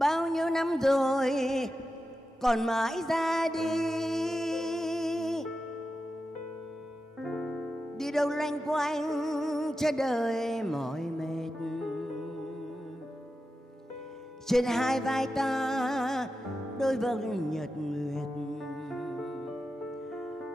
bao nhiêu năm rồi, còn mãi ra đi. Đi đâu loanh quanh, cho đời mỏi mệt. Trên hai vai ta, đôi vầng nhật nguyệt.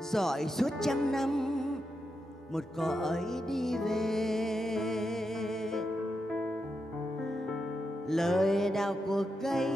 Giỏi suốt trăm năm, một cõi đi về. Lời đào của cây,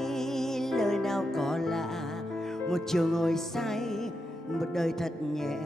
lời đào cỏ lạ. Một chiều ngồi say, một đời thật nhẹ.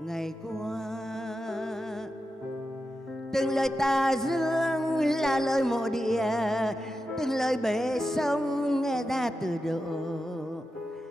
Ngày qua, từng lời tà dương là lời mộ địa. Từng lời bể sông nghe ra từ độ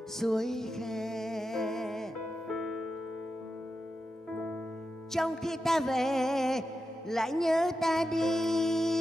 suối khe. Trong khi ta về, lại nhớ ta đi.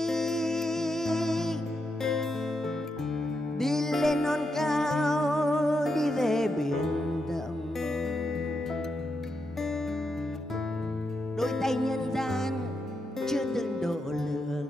Độ lượng.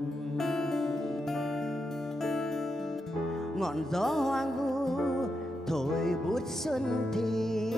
Ngọn gió hoang vu thổi bút xuân thì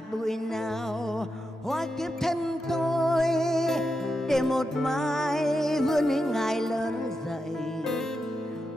hạt bụi nào, hoa kiếp thân tôi, để một mai vươn đến ngày lớn dậy.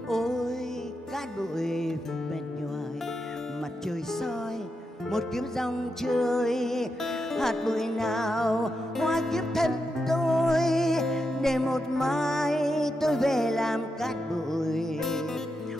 Ôi cát bụi bên nhoài, mặt trời soi, một kiếm dòng chơi. Hạt bụi nào, hoa kiếp thân tôi, để một mai tôi về làm cát bụi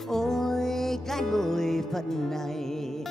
ôi cát bụi phận này,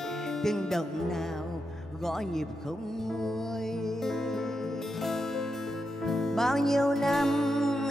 tiếng động nào gõ nhịp không nguôi. Bao nhiêu năm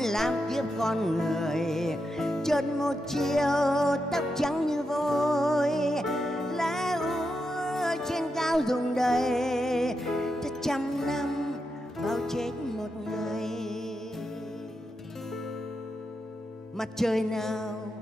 làm kiếp con người, chợt một chiều tóc trắng như vôi. Lá úa trên cao rụng đầy cho trăm năm bao chết một ngày mặt trời nào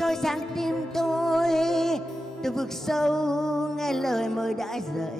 soi sáng tim tôi từ vực sâu nghe lời mời đã dậy.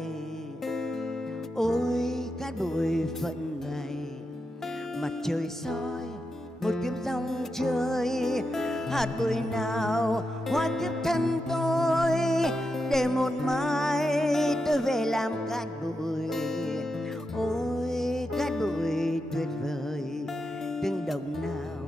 Ôi cát bụi phận này, mặt trời soi, một kiếm dòng chơi. Hạt bụi nào, hoa kiếp thân tôi, để một mai tôi về làm cát bụi. Ôi, cát bụi tuyệt vời, từng động nào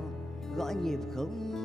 gõ nhịp không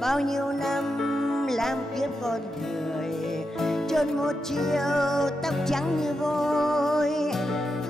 bao nhiêu năm làm kiếp con người trơn một chiều tóc trắng như vôi.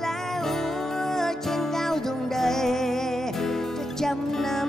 Lá úa trên cao rụng đầy cho trăm năm.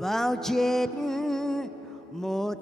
Vào chết một